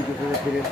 いてくれてる。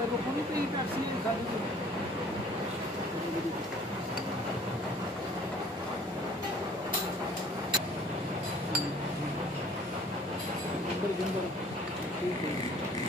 ここにといたし、されてる。please.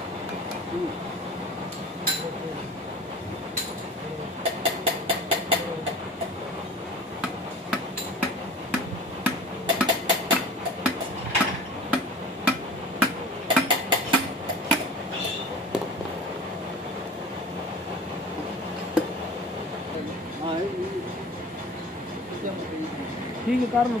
ठीक है कार में।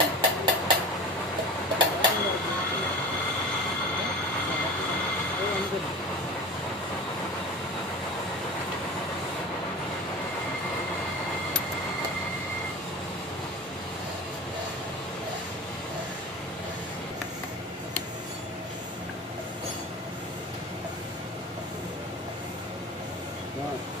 Right.